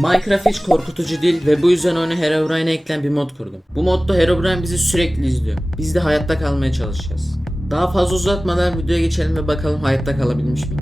Minecraft hiç korkutucu değil ve bu yüzden oyuna Herobrine'e eklenen bir mod kurdum. Bu modda Herobrine bizi sürekli izliyor. Biz de hayatta kalmaya çalışacağız. Daha fazla uzatmadan videoya geçelim ve bakalım hayatta kalabilmiş miyim?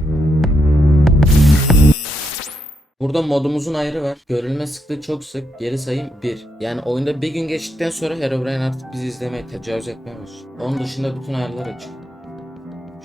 Burada modumuzun ayrı var. Görülme sıklığı çok sık. Geri sayım 1. Yani oyunda bir gün geçtikten sonra Herobrine artık bizi izlemeye, tecavüz etmeye başlıyor. Onun dışında bütün ayarlar açık.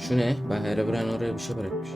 Şu ne? Bak Herobrine oraya bir şey bırakmış.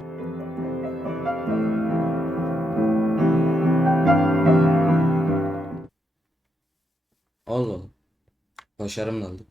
Allah Allah. Başarım daldı.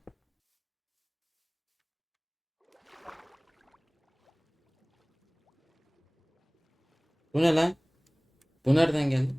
Bu ne lan? Bu nereden geldi?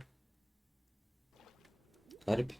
Garip.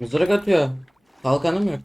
Mızrak atıyor. Kalkanım yok.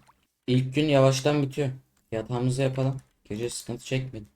İlk gün yavaştan bitiyor. Yatağımızı yapalım. Gece sıkıntı çekmeyin.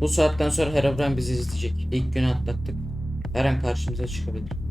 Bu saatten sonra Herobrine bizi izleyecek. İlk günü atlattık. Her an karşımıza çıkabilir.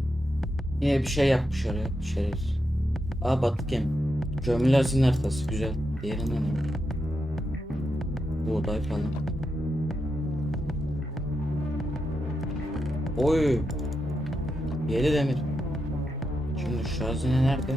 Yine bir şey yapmış oraya. Şerefsiz. Aa battık gemi. Gömülü hazine haritası. Güzel. Diğerinden ne? Buğday falan. Oy. Yedi demir. Şimdi şu hazine nerede?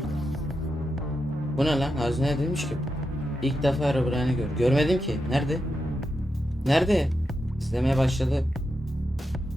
Bu ne lan? Hazine demiş ki. İlk defa Herobrine'i gör. Görmedim ki. Nerede? Nerede? İzlemeye başladı.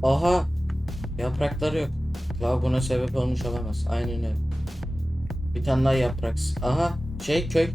Aha. Yaprakları yok. Lav buna sebep olmuş olamaz. Aynen öyle. Bir tane daha yaprak. Aha. Şey köy.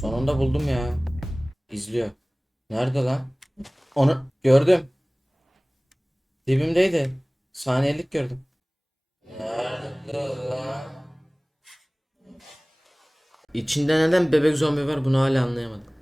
Sonunda buldum ya. İzliyor. Nerede lan? Onu gördüm. Dibimdeydi. Saniyelik gördüm. Nerede lan? İçinde neden bebek zombi var bunu hala anlayamadım.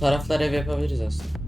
Taraflar ev yapabiliriz aslında.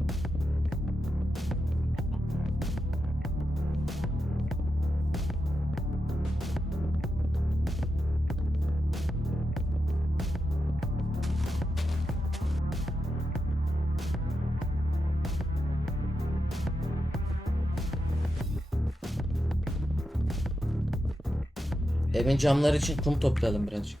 Evin camları için kum toplayalım birazcık.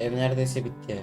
Ev neredeyse bitti.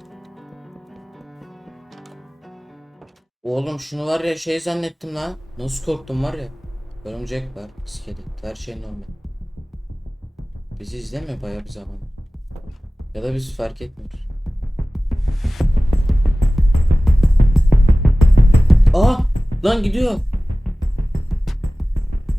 Oğlum şunu var ya şey zannettim lan. Nasıl korktum var ya. Örümcek var, iskelet, her şey normal. Bizi izlemiyor bayağı bir zaman. Ya da biz fark etmiyoruz. Aa! Lan gidiyor.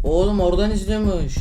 Oğlum oradan izliyormuş.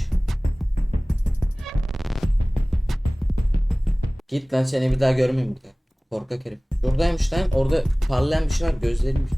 Git lan seni bir daha görmeyeyim bir daha. Korkak herif. Şuradaymış lan. Orada parlayan bir şey var. Gözleriymiş.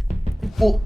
O.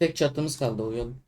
Tek çatımız kaldı uyuyalım.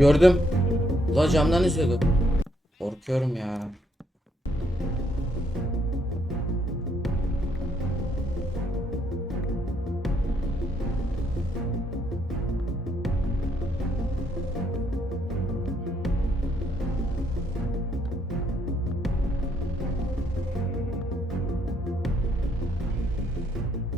Gördüm. Ula camdan izliyordu. Korkuyorum ya.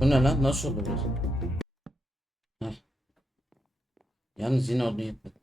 Bu ne lan? Nasıl olur burası? Heh. Yalnız yine onu yapmadım.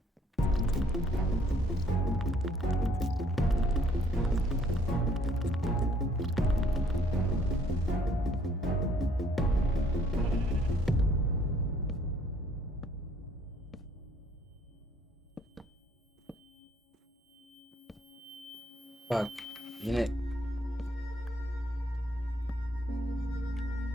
Bak yine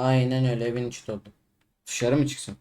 aynen öyle evin içi doldu. Dışarı mı çıksam?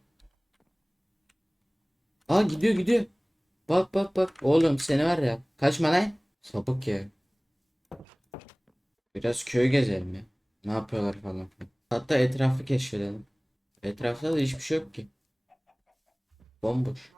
Aa gidiyor gidiyor. Bak bak bak. Oğlum seni var ya. Kaçma lan. Sapık ya. Biraz köy gezelim ya. Ne yapıyorlar falan. Hatta etrafı keşfedelim. Etrafta da hiçbir şey yok ki. Bomboş.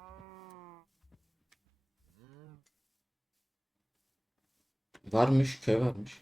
Varmış, köy varmış.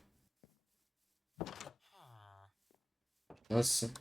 Nasılsın?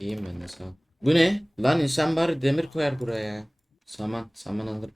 İyiyim ben de sağ ol. Bu ne? Lan insan bari demir koyar buraya. Saman, saman alırım.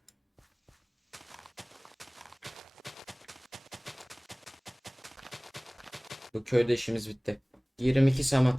Bu köyde işimiz bitti. 22 saman.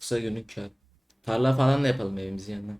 Kısa günlük kar. Tarla falan da yapalım evimizin yanına.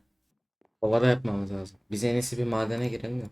Ova da yapmamız lazım. Biz en iyisi bir madene girelim de.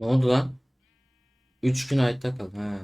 Ne oldu lan? 3 gün hayatta kal. Ha.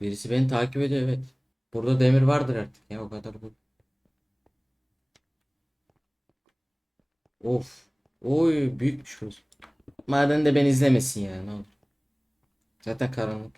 Birisi beni takip ediyor evet. Burada demir vardır artık ya o kadar bu. Of. Oy büyükmüş burası. Maden de beni izlemesin ya ne olur. Zaten karanlık.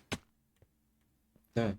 Değil mi?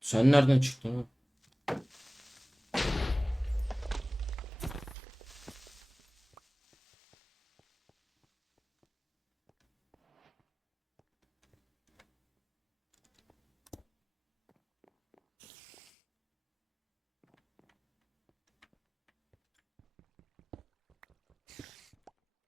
Sen nereden çıktın oğlum?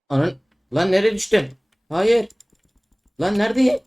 Anan lan nereye düştün? Hayır. Lan neredeyim?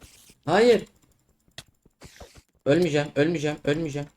Hayır. Ölmeyeceğim, ölmeyeceğim, ölmeyeceğim.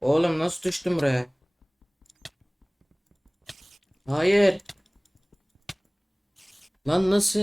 Oğlum nasıl düştüm buraya? Hayır. Lan nasıl?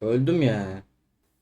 Öldüm ya.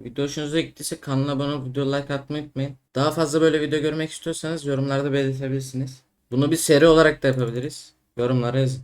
Video hoşunuza gittiyse kanala abone olup video like atmayı unutmayın. Daha fazla böyle video görmek istiyorsanız yorumlarda belirtebilirsiniz. Bunu bir seri olarak da yapabiliriz. Yorumlara yazın.